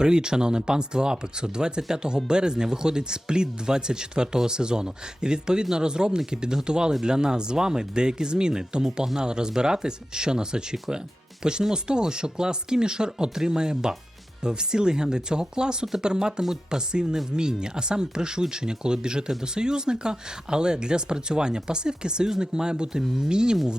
Привіт, шановне панство Апексу. 25 березня виходить спліт 24-го сезону. І відповідно розробники підготували для нас з вами деякі зміни, тому погнали розбиратись, що нас очікує. Почнемо з того, що клас Кімішер отримає баф. Всі легенди цього класу тепер матимуть пасивне вміння, а саме пришвидшення, коли біжите до союзника, але для спрацювання пасивки союзник має бути мінімум в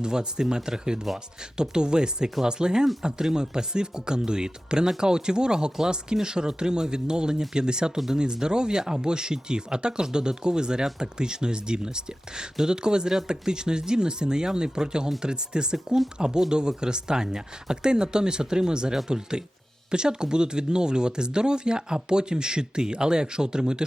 20 метрах від вас. Тобто весь цей клас легенд отримує пасивку кандуїт. При нокауті ворога клас Кімішер отримує відновлення 50 одиниць здоров'я або щитів, а також додатковий заряд тактичної здібності. Додатковий заряд тактичної здібності наявний протягом 30 секунд або до використання. Актей натомість отримує заряд ульти. Спочатку будуть відновлювати здоров'я, а потім щити, але якщо отримуєте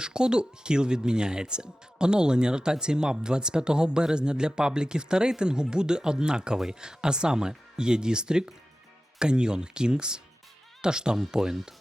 шкоду, хіл відміняється. Оновлення ротації мап 25 березня для пабліків та рейтингу буде однаковий, а саме є Дістрік, Каньйон Кінгс та Штормпойнт.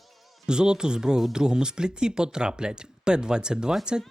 Золоту зброю у другому спліті потраплять П-2020,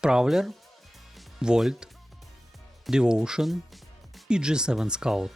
Правлер, Вольт, Devotion і G7 Scout.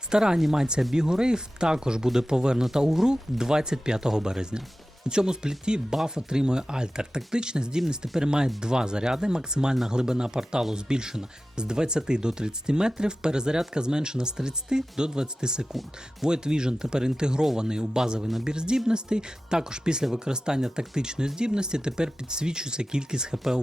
Стара анімація рейв також буде повернута у гру 25 березня. У цьому спліті баф отримує Альтер. Тактична здібність тепер має два заряди, максимальна глибина порталу збільшена з 20 до 30 метрів, перезарядка зменшена з 30 до 20 секунд. Void Vision тепер інтегрований у базовий набір здібностей. Також після використання тактичної здібності тепер підсвічується кількість ХП у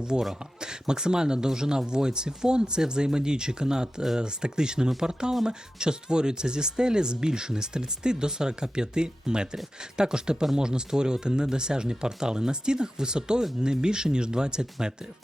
ворога. Максимальна довжина Void Siphon – це взаємодіючий канат е, з тактичними порталами, що створюється зі стелі, збільшений з 30 до 45 метрів. Також тепер можна створювати недосяжні портали на стінах висотою не більше ніж 20 метрів.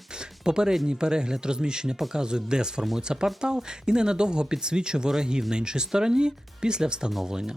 Попередній перегляд розміщення показує, де сформується портал, і ненадовго підсвічує ворогів на іншій стороні після встановлення.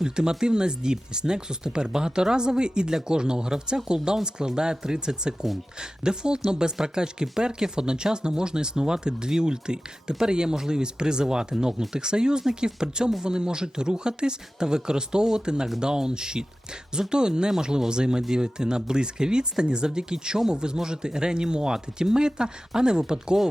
Ультимативна здібність Nexus тепер багаторазовий і для кожного гравця кулдаун складає 30 секунд. Дефолтно без прокачки перків одночасно можна існувати дві ульти. Тепер є можливість призивати нокнутих союзників, при цьому вони можуть рухатись та використовувати нокдаун щит. З ультою неможливо взаємодіяти на близькій відстані, завдяки чому ви зможете реанімувати тіммейта, а не випадково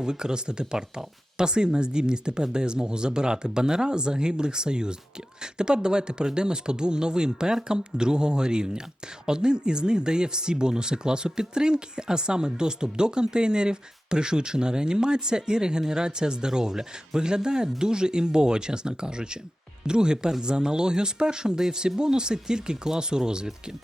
використати портал. Пасивна здібність тепер дає змогу забирати банера загиблих союзників. Тепер давайте пройдемось по двом новим перкам другого рівня. Один із них дає всі бонуси класу підтримки, а саме доступ до контейнерів, пришвидшена реанімація і регенерація здоров'я. Виглядає дуже імбово, чесно кажучи. Другий перк за аналогію з першим дає всі бонуси тільки класу розвідки.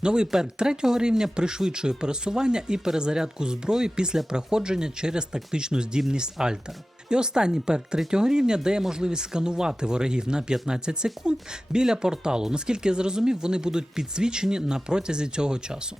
Новий перк третього рівня пришвидшує пересування і перезарядку зброї після проходження через тактичну здібність Альтера. І останній перк третього рівня дає можливість сканувати ворогів на 15 секунд біля порталу. Наскільки я зрозумів, вони будуть підсвічені на протязі цього часу.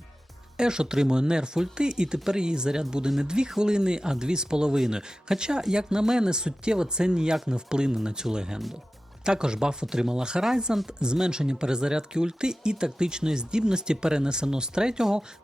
Еш отримує нерф ульти, і тепер її заряд буде не 2 хвилини, а 2,5. Хоча, як на мене, суттєво це ніяк не вплине на цю легенду. Також баф отримала Horizon, зменшення перезарядки ульти і тактичної здібності перенесено з 3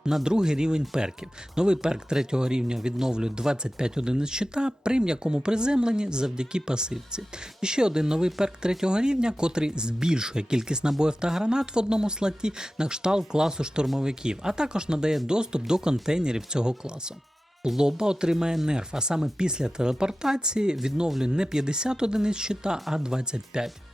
на другий рівень перків. Новий перк 3 рівня відновлює 25 одиниць щита, при м'якому приземленні завдяки пасивці. І ще один новий перк 3 рівня, котрий збільшує кількість набоїв та гранат в одному слоті на кшталт класу штурмовиків, а також надає доступ до контейнерів цього класу. Лоба отримає нерф, а саме після телепортації відновлює не 50 одиниць щита, а 25.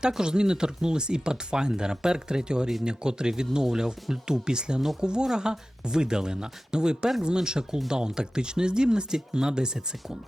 Також зміни торкнулись і Pathfinder, перк третього рівня, котрий відновлював культу після ноку ворога, видалена. Новий перк зменшує кулдаун тактичної здібності на 10 секунд.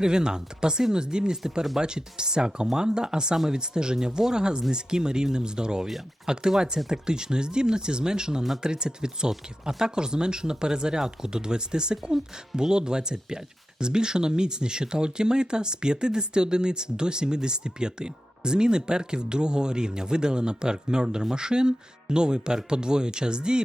Ревінант. Пасивну здібність тепер бачить вся команда, а саме відстеження ворога з низьким рівнем здоров'я. Активація тактичної здібності зменшена на 30%, а також зменшено перезарядку до 20 секунд було 25. Збільшено міцність щита ультімейта з 50 одиниць до 75. Зміни перків другого рівня. Видалено перк Murder Machine, новий перк подвоює час дії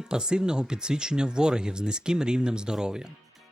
пасивного підсвічення ворогів з низьким рівнем здоров'я.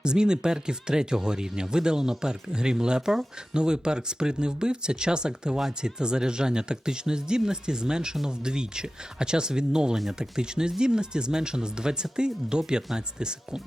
Зміни перків третього рівня. Видалено перк Grim Leper, новий перк Спритний вбивця, час активації та заряджання тактичної здібності зменшено вдвічі, а час відновлення тактичної здібності зменшено з 20 до 15 секунд.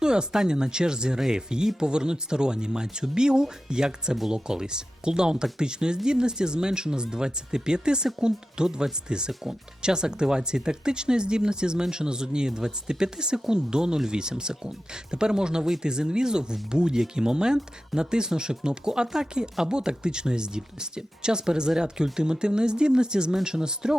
Ну і останнє на черзі рейф. Їй повернуть стару анімацію бігу, як це було колись. Кулдаун тактичної здібності зменшено з 25 секунд до 20 секунд. Час активації тактичної здібності зменшено з 1,25 секунд до 0,8 секунд. Тепер можна вийти з інвізу в будь-який момент, натиснувши кнопку атаки або тактичної здібності. Час перезарядки ультимативної здібності зменшено з 3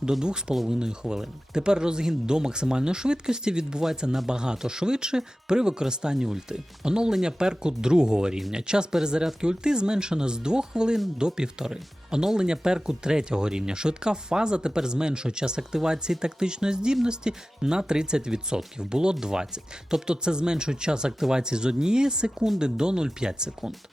до 2,5 хвилин. Тепер розгін до максимальної швидкості відбувається набагато швидше при використанні ульти. Оновлення перку другого рівня. Час перезарядки ульти зменшено з 2 хвилин до 1,5. Оновлення перку третього рівня. Швидка фаза тепер зменшує час активації тактичної здібності на 30%, було 20%. Тобто це зменшує час активації з 1 секунди до 0,5 секунд.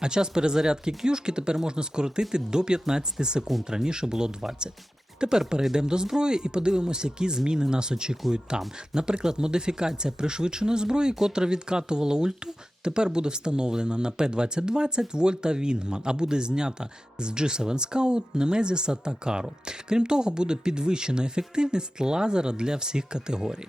А час перезарядки к'юшки тепер можна скоротити до 15 секунд, раніше було 20. Тепер перейдемо до зброї і подивимося, які зміни нас очікують там. Наприклад, модифікація пришвидшеної зброї, котра відкатувала ульту, тепер буде встановлена на P2020 Вольта Вінгман, а буде знята з G7 Scout, Немезіса та Кару. Крім того, буде підвищена ефективність лазера для всіх категорій.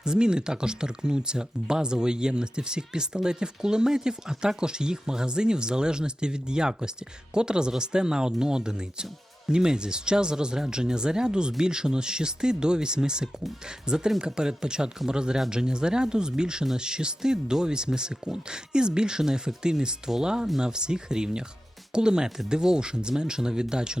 Зміни також торкнуться базової ємності всіх пістолетів кулеметів, а також їх магазинів в залежності від якості, котра зросте на одну одиницю. Німезіс час розрядження заряду збільшено з 6 до 8 секунд. Затримка перед початком розрядження заряду збільшена з 6 до 8 секунд і збільшена ефективність ствола на всіх рівнях. Кулемети Devotion зменшено віддачу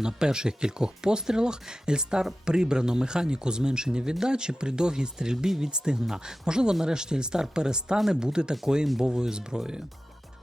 на перших кількох пострілах, Ельстар прибрано механіку зменшення віддачі при довгій стрільбі від стигна. Можливо, нарешті Ельстар перестане бути такою імбовою зброєю.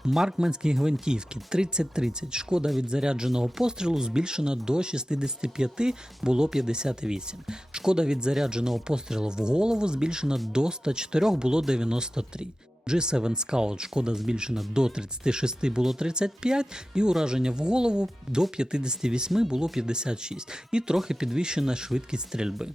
Маркманські гвинтівки 30-30. Шкода від зарядженого пострілу збільшена до 65, було 58. Шкода від зарядженого пострілу в голову збільшена до 104, було 93. G7 Scout шкода збільшена до 36 було 35, і ураження в голову до 58 було 56, і трохи підвищена швидкість стрільби.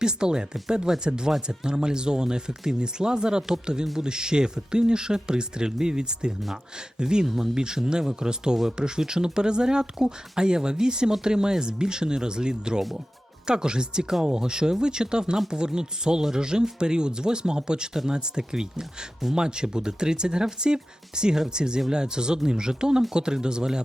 Пістолети P2020 нормалізована ефективність лазера, тобто він буде ще ефективніше при стрільбі від стигна. Вінгман більше не використовує пришвидшену перезарядку, а Єва 8 отримає збільшений розліт дробу. Також із цікавого, що я вичитав, нам повернуть соло режим в період з 8 по 14 квітня. В матчі буде 30 гравців. Всі гравці з'являються з одним жетоном, котрий дозволяє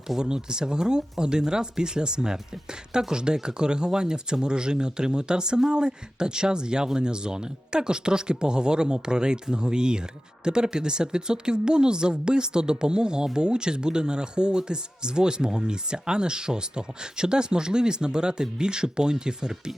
повернутися в гру один раз після смерті. Також деяке коригування в цьому режимі отримують арсенали та час з'явлення зони. Також трошки поговоримо про рейтингові ігри. Тепер 50% бонус за вбивство, допомогу або участь буде нараховуватись з 8 місця, а не з 6, що дасть можливість набирати більше поінтів RP.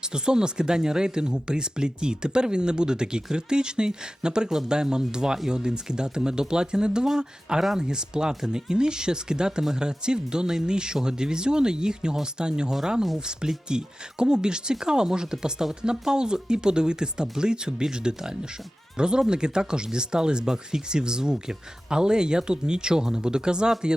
Стосовно скидання рейтингу при спліті, тепер він не буде такий критичний. Наприклад, Diamond 2 і 1 скидатиме до платіни 2, а ранги з платини і нижче скидатиме гравців до найнижчого дивізіону їхнього останнього рангу в спліті. Кому більш цікаво, можете поставити на паузу і подивитись таблицю більш детальніше. Розробники також дістались багфіксів звуків, але я тут нічого не буду казати. Я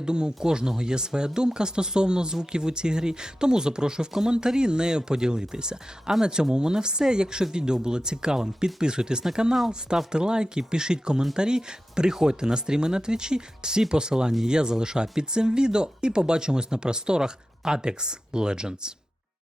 думаю, у кожного є своя думка стосовно звуків у цій грі, тому запрошую в коментарі нею поділитися. А на цьому у мене все. Якщо відео було цікавим, підписуйтесь на канал, ставте лайки, пишіть коментарі, приходьте на стріми на твічі. Всі посилання я залишаю під цим відео і побачимось на просторах Apex Legends.